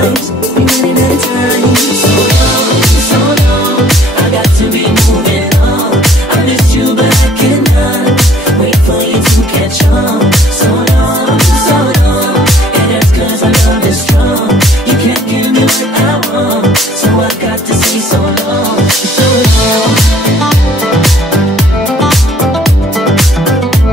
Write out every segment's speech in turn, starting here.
times.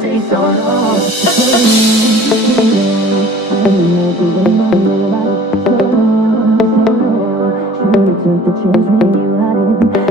say so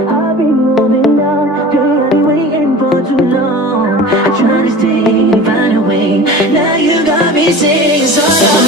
I've been waiting for too long. Trying to stay, find a way. Now you got me saying so